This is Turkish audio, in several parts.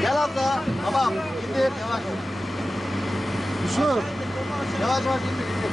Gel abla. Tamam. İndir. Yavaş. Yusuf. Yavaş yavaş indir. indir.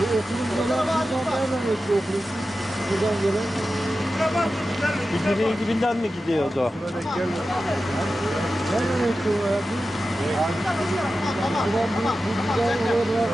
Bu okulun buradan buradan nereden geçiyor okulun? Buradan gelen. Dibiğin dibinden mi gidiyordu? Nereden geçiyor ya? Buradan bu bu güzel oraya bırak.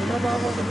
Buna bağladı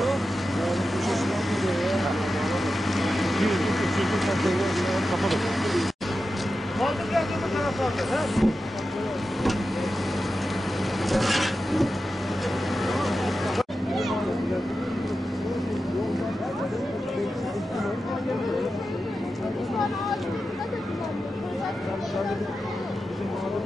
bu.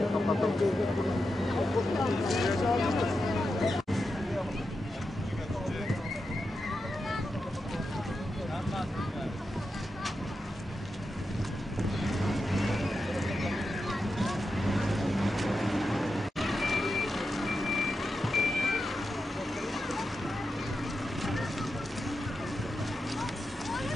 Yani bu şaşırma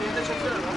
gidiyor ya.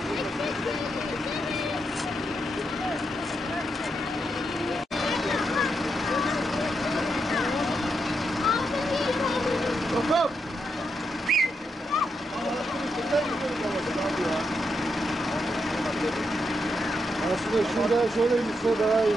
Aslında şurada şöyle gitse daha iyi.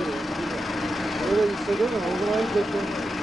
Öyle gitse değil mi? O zaman hiç beklemeyiz.